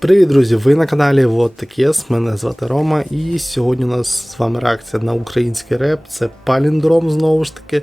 Привіт, друзі! Ви на каналі Вот Такес, мене звати Рома, і сьогодні у нас з вами реакція на український реп. Це Паліндром знову ж таки.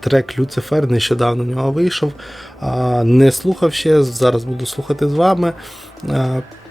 Трек Люцифер нещодавно у нього вийшов. Не слухав ще, зараз буду слухати з вами.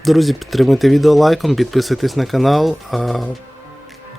Друзі, підтримуйте відео лайком, підписуйтесь на канал.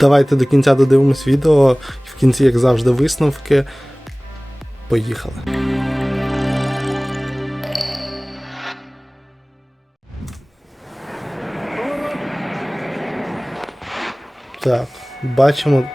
Давайте до кінця додивимось відео. В кінці, як завжди, висновки. Поїхали. Так, бачимо.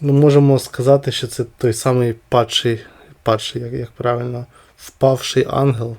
Ми можемо сказати, що це той самий падший, падший, як, як правильно, впавший ангел.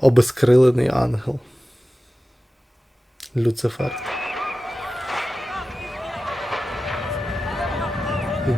Обескрилений ангел. Люцифер.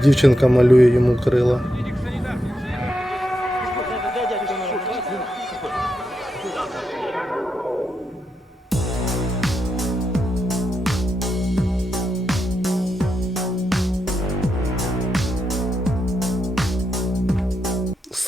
Дівчинка малює йому крила.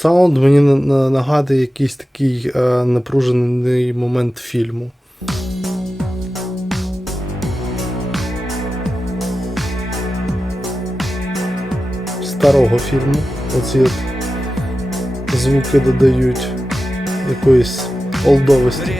Саунд мені на- на- нагадує якийсь такий е, напружений момент фільму. Старого фільму. Оці от звуки додають якоїсь олдовості.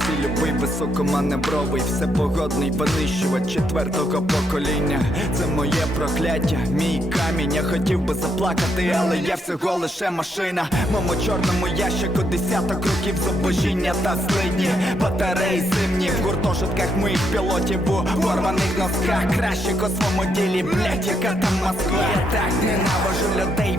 Багатоцільовий, високоманевровий, всепогодний винищувач четвертого покоління. Це моє прокляття, мій камінь. Я хотів би заплакати, але я всього лише машина. Моєму чорному ящику десяток років зубожіння та злидні. Батареї зимні в гуртожитках моїх пілотів у порваних носках. Краще у своєму ділі, блять, яка там Москва. Я так ненавижу людей,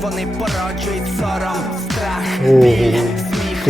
вони породжують сором, страх, біль,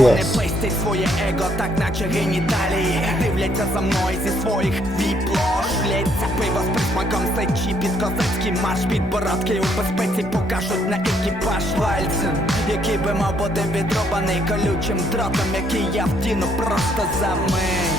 Вони клас. Своє его, так наче геніталії. Дивляться за мною зі своїх віплош Лється пиво з присмаком сечі Під козацький марш, під бородки у безпеці Покажуть на екіпаж. Вальцем Який би мав бути відрубаний колючим дротом Який я втіну просто за мить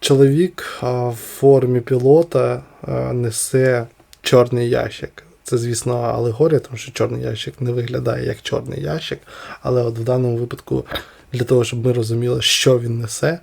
Чоловік в формі пілота е, несе чорний ящик. Це, звісно, алегорія, тому що чорний ящик не виглядає як чорний ящик. Але от в даному випадку, для того, щоб ми розуміли, що він несе,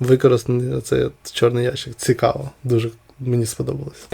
використаний цей чорний ящик. Цікаво. Дуже мені сподобалось.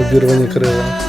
Обірвані крила.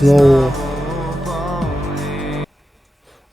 Знову.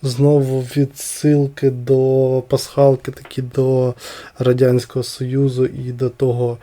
Знову відсилки до пасхалки, такі до Радянського Союзу і до того,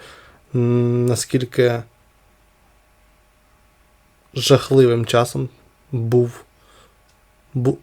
наскільки жахливим часом був,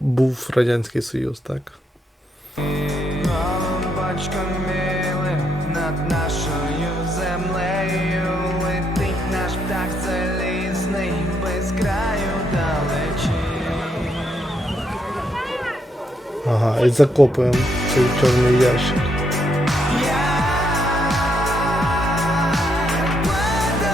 був Радянський Союз, так? Ага, і закопуємо цей чорний ящик.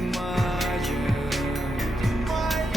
Мене ще тримає.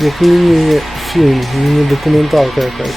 Як міні-фільм, міні-документалка якась.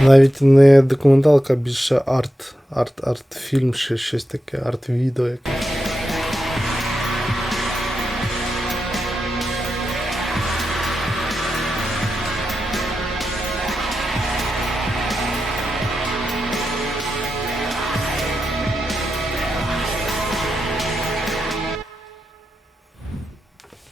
Навіть не документалка, а більше арт, арт, арт-фільм, чи щось таке, арт-відео якесь.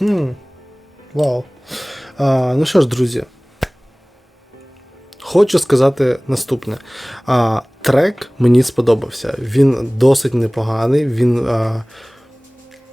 Хм. Вау. А, ну що ж, друзі. Хочу сказати наступне. А, трек мені сподобався. Він досить непоганий, він а,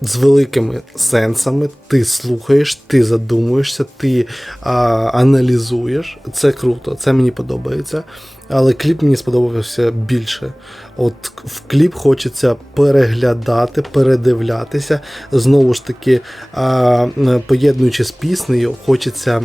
з великими сенсами. Ти слухаєш, ти задумуєшся, ти а, аналізуєш. Це круто, це мені подобається. Але кліп мені сподобався більше. От в кліп хочеться переглядати, передивлятися. Знову ж таки, а, поєднуючи з піснею, хочеться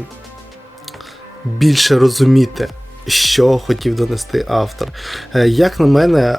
більше розуміти, що хотів донести автор. Е, Як на мене,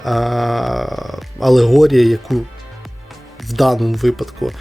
алегорія, яку в даному випадку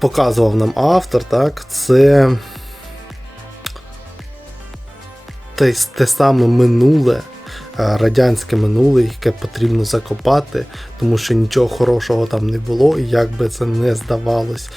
показував нам автор, так, це те, те саме минуле, е, радянське минуле, яке потрібно закопати, тому що нічого хорошого там не було, і як би це не здавалось,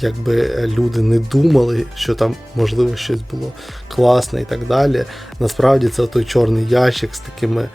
якби люди не думали, що там можливо щось було класне і так далі. Насправді це той чорний ящик з такими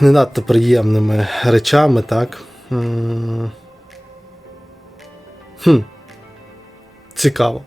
не надто приємними речами, так. Хм. Цікаво.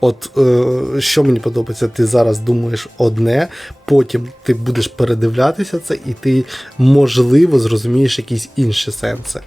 От е, що мені подобається, ти зараз думаєш одне, потім ти будеш передивлятися це, і ти, можливо, зрозумієш якісь інші сенси.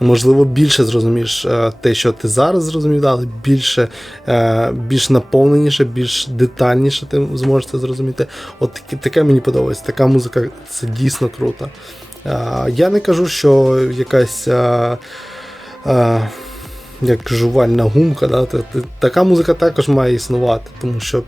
Можливо, більше зрозумієш е, те, що ти зараз зрозумів, але більше, е, більш наповненіше, більш детальніше ти зможеш це зрозуміти. От таке, мені подобається. Така музика це дійсно круто. Е, я не кажу, що якась. Як жувальна гумка, да? та- та- така музика також має існувати, тому що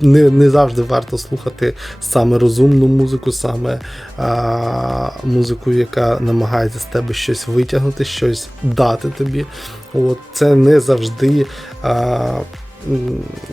не, не завжди варто слухати саме розумну музику, саме а, музику, яка намагається з тебе щось витягнути, щось дати тобі. От, це не завжди, а,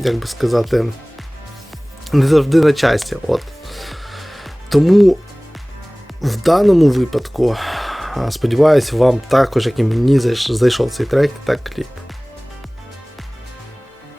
як би сказати, не завжди на часі. От. Тому в даному випадку, а, сподіваюсь, вам також, як і мені, зайшов цей трек, так кліп.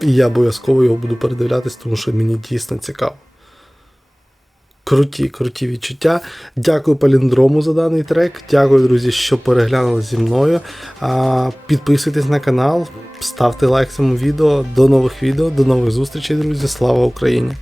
І я обов'язково його буду передивлятись, тому що мені дійсно цікаво. Круті, круті відчуття. Дякую Паліндрому за даний трек. Дякую, друзі, що переглянули зі мною. Підписуйтесь на канал, ставте лайк цьому відео. До нових відео, до нових зустрічей, друзі. Слава Україні!